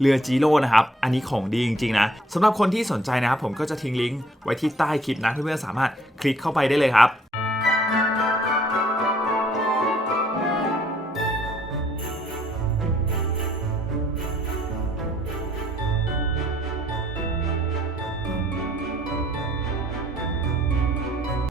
เรือจีโร่นะครับ อันนี้ของดีจริงๆนะสำหรับคนที่สนใจนะครับผมก็จะทิ้งลิงก์ไว้ที่ใต้คลิปนะเพื่อนๆสามารถคลิกเข้าไปได้เลยครับ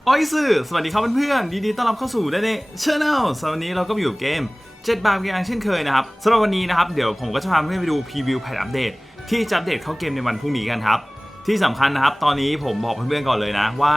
โอ้ยสื่อสวัสดีครับเพื่อนๆยินดีต้อนรับเข้าสู่ได้ในช anel สำหรับวันนี้เราก็อยู่กับเกม7บาทเพียงเช่นเคยนะครับสำหรับวันนี้นะครับเดี๋ยวผมก็จะพาเพื่อนไปดูพรีวิวแพทอัปเดต ที่จะอัปเดตเข้าเกมในวันพรุ่งนี้กันครับ ที่สำคัญนะครับ ตอนนี้ผมบอกเพื่อนๆก่อนเลยนะว่า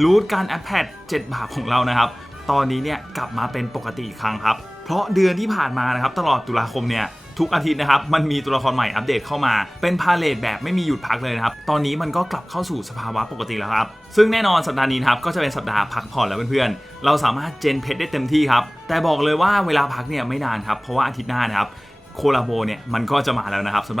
รูทการแอปแพด7บาทของเรานะครับ ตอนนี้เนี่ยกลับมาเป็นปกติอีกครั้งครับ เพราะเดือนที่ผ่านมานะครับตลอดตุลาคมเนี่ย ทุกอาทิตย์นะครับ มันมีตัวละครใหม่อัปเดตเข้ามา เป็นพาเลทแบบไม่มีหยุดพักเลยนะครับ ตอนนี้มันก็กลับเข้าสู่สภาวะปกติแล้วครับ ซึ่งแน่นอนสัปดาห์นี้ครับ ก็จะเป็นสัปดาห์พักผ่อนแล้วเพื่อนๆ เราสามารถเจนเพชรได้เต็มที่ครับ แต่บอกเลยว่าเวลาพักเนี่ยไม่นานครับ เพราะว่าอาทิตย์หน้านะครับโคลาโบเนี่ยมันก็จะมาแล้วนะครับสำห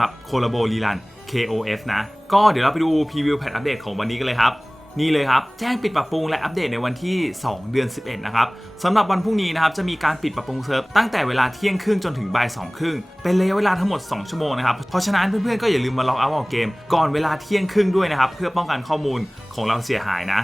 รับโคลาโบรีลัน KOF นะ ก็เดี๋ยวเราไปดูพรีวิวแพทอัปเดตของวันนี้กันเลยครับ นี่เลยครับ แจ้งปิดปรับปรุงและอัปเดตในวันที่ 2 เดือน 11 นะครับสำหรับวันพรุ่งนี้นะครับจะมีการปิดปรับปรุงเซิร์ฟตั้งแต่เวลาเที่ยงครึ่งจนถึงบ่าย2ครึ่งเป็นระยะเวลาทั้งหมด 2 ชั่วโมงนะครับเพราะฉะนั้นเพื่อนๆก็อย่าลืมมาล็อกเอาท์ออกเกม ก่อนเวลาเที่ยงครึ่งด้วยนะครับเพื่อป้องกันข้อมูลของเราเสียหายนะ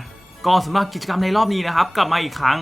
ก็สำหรับกิจกรรมในรอบนี้นะครับกลับมาอีกครั้ง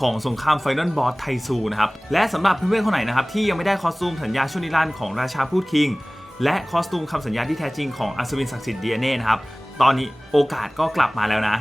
ของสงครามไฟนอลบอสไทซูนะครับและสำหรับเพื่อนๆคนไหนนะครับที่ยังไม่ได้คอสตูมสัญญาชุนิรันของราชาพูดคิงและคอสตูมคำสัญญาที่แท้จริงของอัศวินศักดิ์สิทธิ์ดีเนะครับ ตอนนี้โอกาสก็กลับมาแล้วนะ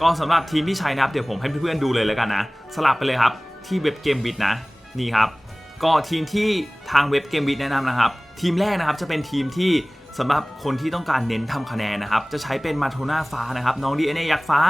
ก็สำหรับทีมที่ใช้นะครับเดี๋ยวผมให้เพื่อนๆดูเลยแล้วกันนะ สลับไปเลยครับที่เว็บเกมบิดนะนี่ครับ ก็ทีมที่ทางเว็บเกมบิดแนะนำนะครับ ทีมแรกนะครับจะเป็นทีมที่สำหรับคนที่ต้องการเน้นทำคะแนนนะครับ จะใช้เป็นมาโทน่าฟ้านะครับ น้องดีเอเนยักษ์ฟ้า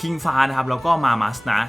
คิงฟ้านะครับ แล้วก็มามัสนะ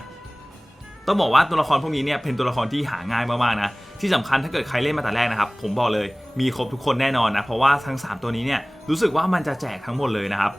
ต้องบอกว่าตัวละครพวกนี้เนี่ยเป็นตัวละครที่หาง่ายมากๆนะที่สำคัญถ้าเกิดใครเล่นมาแต่แรกนะครับผมบอกเลยมีครบทุกคนแน่นอนนะเพราะว่าทั้ง 3 ตัวนี้เนี่ยรู้สึกว่ามันจะแจกทั้งหมดเลยนะครับ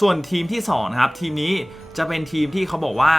ส่วนทีมที่2นะครับทีมนี้จะเป็นทีมที่เขาบอกว่า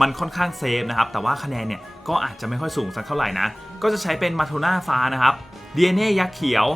มันค่อนข้างเซฟนะครับแต่ว่าคะแนนเนี่ยก็อาจจะไม่ค่อยสูงสักเท่าไหร่นะก็จะใช้เป็นมาโทนาฟ้านะครับเดีเอเน่ยักษ์เขียว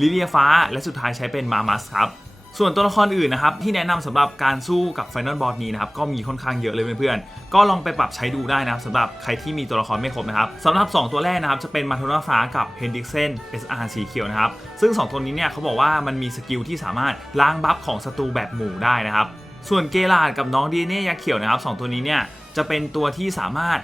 ลิเลียฟ้า และสุดท้ายใช้เป็นมามัสครับ ส่วนตัวละครอื่นนะครับที่แนะนำสำหรับการสู้กับไฟนอลบอสนี้นะครับก็มีค่อนข้างเยอะเลยเพื่อนๆก็ลองไปปรับใช้ดูได้นะครับสำหรับใครที่มีตัวละครไม่ครบนะครับสำหรับ 2 ตัวแรกนะครับจะเป็นมาโทนาฟ้ากับเฮนดิกเซน SR สีเขียวนะครับซึ่ง 2 ตัวนี้เนี่ยเขาบอกว่ามันมีสกิลที่สามารถล้างบัฟของศัตรูแบบหมู่ได้นะครับส่วนเกลาดกับน้องดีเน่ยักเขียวนะครับสองตัวนี้เนี่ยจะเป็นตัวที่สามารถ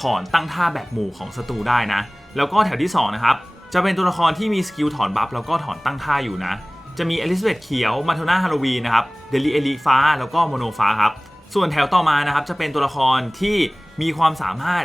ถอนตั้งท่าแบบหมู่ของศัตรูได้นะ แล้วก็แถวที่สองนะครับจะเป็นตัวละครที่มีสกิลถอนบัฟแล้วก็ถอนตั้งท่าอยู่นะ จะมีเอลิซาเบธเขียวมาโทนาฮาโลวีนนะครับเดลิเอลิฟ้าแล้วก็โมโนฟ้าครับส่วนแถวต่อมานะครับจะเป็นตัวละครที่มีความสามารถ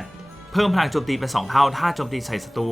เพิ่มพลังโจมตีเป็น 2 เท่า ถ้าโจมตีใส่ศัตรู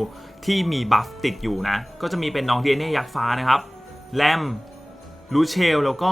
ที่มีบัฟติดอยู่นะ ก็จะมีเป็นน้องเดียเน่ยักษ์ฟ้านะครับแลมลูเชล แล้วก็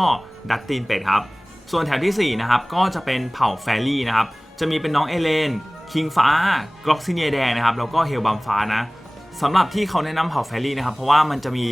ดัตตีนเป็ดครับ ส่วนแถวทีสี่ 4 นะครับ ก็จะเป็นเผ่าแฟรี่นะครับ จะมีเป็นน้องเอเลน คิงฟ้ากรอกซิเนียแดงนะครับ แล้วก็เฮลบัมฟ้านะสำหรับที่เขาแนะนำเผ่าแฟรี่นะครับ เพราะว่ามันจะมี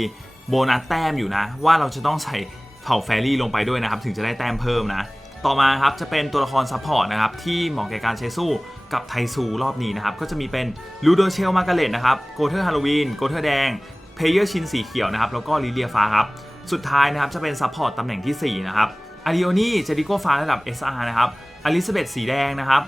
โบนัสแต้มอยู่นะ ว่าเราจะต้องใส่เผ่าแฟรี่ลงไปด้วยนะครับ ถึงจะได้แต้มเพิ่มนะ ต่อมาครับจะเป็นตัวละครซัพพอร์ตนะครับ ที่เหมาะแก่การใช้สู้กับไทซูรอบนี้นะครับ ก็จะมีเป็นลูโดเชลมาการเลตนะครับโกเทอร์ฮาโลวีนโกเทอร์แดงเพเยอร์ชินสีเขียวนะครับแล้วก็ลิเลียฟ้าครับสุดท้ายนะครับจะเป็นซัพพอร์ตตำแหน่งทีสี่4นะครับอาริโอนี่เจดิโกฟ้าระดับ SR นะครับอลิซาเบธสีแดงนะครับ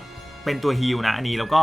เป็นตัวฮิลนะอันนี้แล้วก็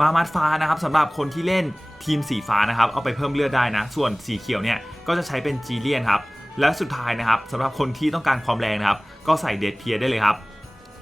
มามัดฟ้านะครับสำหรับคนที่เล่น ทีมสีฟ้านะครับเอาไปเพิ่มเลือดได้นะ ส่วนสีเขียวเนี่ยก็จะใช้เป็นจีเลียนครับและสุดท้ายนะครับสำหรับคนที่ต้องการความแรงนะครับ ก็ใส่เดดเพียได้เลยครับ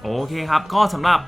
โอเคครับ ก็สำหรับ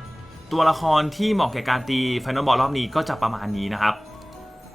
ตัวละครที่เหมาะแก่การตีไฟนอลบอลรอบนี้ก็จะประมาณนี้นะครับ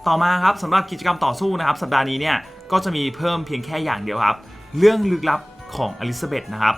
ต่อมาครับสำหรับกิจกรรมต่อสู้นะครับ สัปดาห์นี้เนี่ยก็จะมีเพิ่มเพียงแค่อย่างเดียวครับ เรื่องลึกลับของอลิซาเบธนะครับ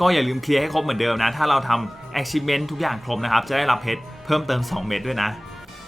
ก็อย่าลืมเคลียร์ให้ครบเหมือนเดิมนะ ถ้าเราทำ achievement ทุกอย่างครบนะครับ จะได้รับเพชรเพิ่มเติม 2 เม็ดด้วยนะ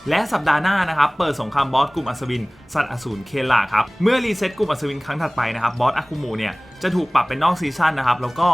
และสัปดาห์หน้านะครับเปิดสงครามบอสกลุ่มอัศวิน สัตว์อสูรเคลาครับเมื่อรีเซ็ตกลุ่มอัศวินครั้งถัดไปนะครับบอสอาคุมูเนี่ยจะถูกปรับเป็นนอกซีซั่นนะครับแล้วก็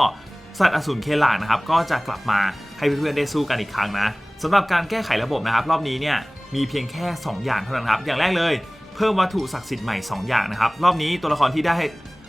สัตว์อสูรเคลานะครับก็จะกลับมาให้เพื่อนๆได้สู้กันอีกครั้งนะสำหรับการแก้ไขระบบนะครับรอบนี้เนี่ยมีเพียงแค่ 2 อย่างเท่านั้นครับอย่างแรกเลย เพิ่มวัตถุศักดิ์สิทธิ์ใหม่ 2 อย่างนะครับรอบนี้ตัวละครที่ได้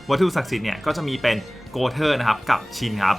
วัตถุศักดิ์สิทธิ์เนี่ยก็จะมีเป็นโกเทอร์นะครับกับชินครับ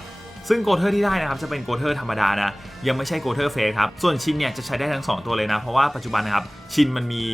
ซึ่งโกเทอร์ที่ได้นะครับจะเป็นโกเทอร์ธรรมดานะยังไม่ใช่โกเทอร์เฟสครับส่วนชินเนี่ยจะใช้ได้ทั้ง 2 ตัวเลยนะ เพราะว่าปัจจุบันนะครับชินมันมี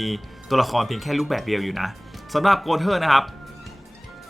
ตัวละครเพียงแค่รูปแบบเดียวอยู่นะสำหรับโกเทอร์นะครับ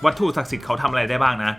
วัตถุศักดิ์สิทธิ์เขาทำอะไรได้บ้างนะ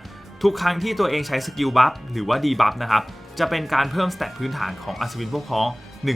ทุกครั้งที่ตัวเองใช้สกิลบัฟหรือว่าดีบัฟนะครับจะเป็นการเพิ่มสเตตพื้นฐานของอัศวินพวกพ้อง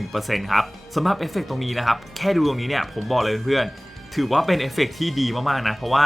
1%ครับสำหรับเอฟเฟกต์ตรงนี้นะครับ แค่ดูตรงนี้เนี่ยผมบอกเลยเพื่อนๆ ถือว่าเป็นเอฟเฟกต์ที่ดีมากๆนะ เพราะว่า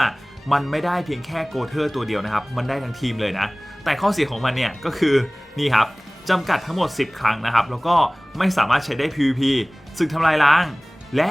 มันไม่ได้เพียงแค่โกเทอร์ตัวเดียวนะครับ มันได้ทั้งทีมเลยนะ แต่ข้อเสียของมันเนี่ยก็คือนี่ครับจำกัดทั้งหมด 10 ครั้งนะครับ แล้วก็ไม่สามารถใช้ได้ PVP ศึกทำลายล้าง และ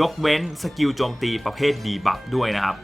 ยกเว้นสกิลโจมตีประเภทดีบัฟด้วยนะครับ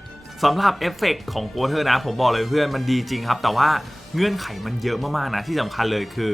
สำหรับเอฟเฟกต์ของโกเทอร์นะผมบอกเลยเพื่อนมันดีจริงครับ แต่ว่าเงื่อนไขมันเยอะมากๆนะที่สำคัญเลยคือ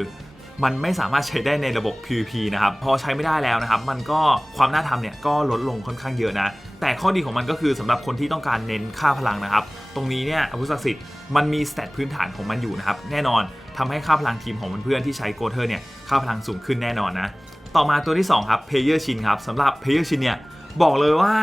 มันไม่สามารถใช้ได้ในระบบ PVP นะครับ พอใช้ไม่ได้แล้วนะครับ มันก็ความน่าทำเนี่ยก็ลดลงค่อนข้างเยอะนะ แต่ข้อดีของมันก็คือสำหรับคนที่ต้องการเน้นค่าพลังนะครับ ตรงนี้เนี่ยอาวุธศักดิ์สิทธิ์มันมีสเตตพื้นฐานของมันอยู่นะครับ แน่นอนทำให้ค่าพลังทีมของเพื่อนๆที่ใช้โกเทอร์เนี่ยค่าพลังสูงขึ้นแน่นอนนะ ต่อมาตัวที่สองครับ Player Shin ครับสำหรับ Player Shin เนี่ยบอกเลยว่า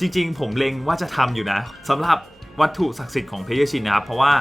จริงๆ ผมเล็งว่าจะทำอยู่นะสำหรับวัตถุศักดิ์สิทธิ์ของเพเยอร์ชินนะครับ เพราะว่า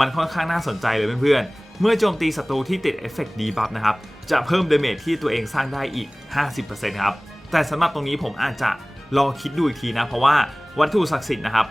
มันค่อนข้างน่าสนใจเลยเพื่อนๆ เมื่อโจมตีศัตรูที่ติดเอฟเฟกต์ดีบัฟนะครับ จะเพิ่มเดเมจที่ตัวเองสร้างได้อีก 50%ครับ แต่สำหรับตรงนี้ผมอาจจะรอคิดดูอีกทีนะ เพราะว่าวัตถุศักดิ์สิทธิ์นะครับ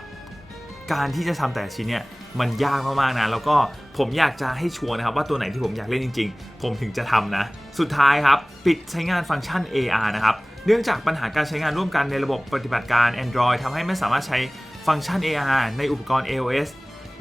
การที่จะทำแต่ชิ้นเนี่ยมันยากมากๆนะแล้วก็ผมอยากจะให้ชัวร์นะครับว่าตัวไหนที่ผมอยากเล่นจริง ๆ ผมถึงจะทำนะ สุดท้ายครับ ปิดใช้งานฟังก์ชัน AR นะครับเนื่องจากปัญหาการใช้งานร่วมกันในระบบปฏิบัติการ Android ทำให้ไม่สามารถใช้ฟังก์ชัน AR ในอุปกรณ์ iOS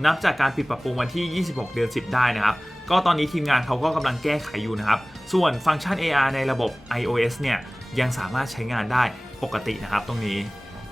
นับจากการปิดปรับปรุงวันที่ 26 เดือน 10 ได้นะครับ ก็ตอนนี้ทีมงานเขาก็กำลังแก้ไขอยู่นะครับ ส่วนฟังก์ชัน AR ในระบบ iOS เนี่ยยังสามารถใช้งานได้ปกตินะครับตรงนี้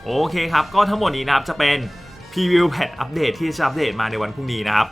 โอเคครับ ก็ทั้งหมดนี้นะครับจะเป็น พรีวิวแพทอัปเดตที่จะอัปเดตมาในวันพรุ่งนี้นะครับ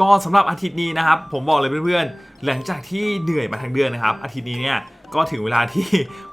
ก็สำหรับอาทิตย์นี้นะครับ ผมบอกเลยเพื่อนๆ หลังจากที่เหนื่อยมาทั้งเดือนนะครับ อาทิตย์นี้เนี่ยก็ถึงเวลาที่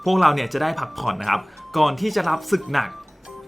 พวกเราเนี่ยจะได้พักผ่อนนะครับ ก่อนที่จะรับศึกหนัก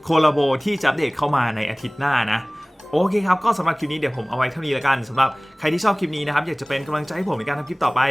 โคลาโบที่จะอัปเดตเข้ามาในอาทิตย์หน้านะ โอเคครับ ก็สำหรับคลิปนี้เดี๋ยวผมเอาไว้เท่านี้ละกันสำหรับใครที่ชอบคลิปนี้นะครับ อยากจะเป็นกำลังใจให้ผมในการทำคลิปต่อไป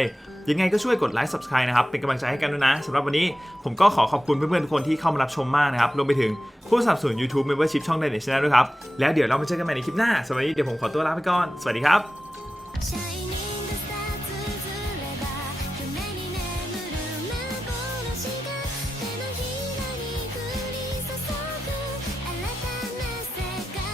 ยังไงก็ช่วยกดไลค์ subscribe นะครับ เป็นกำลังใจให้กันด้วยนะสำหรับวันนี้ผมก็ขอขอบคุณเพื่อนๆทุกคนที่เข้ามารับชมมากนะครับรวมไปถึงผู้สนับสนุน YouTube Membership ช่อง Net Channel ด้วยครับแล้วเดี๋ยวเรามาเจอกันใหม่ในคลิปหน้าสำหรับวันนี้เดี๋ยวผมขอตัวลาไปก่อนสวัสดีครับ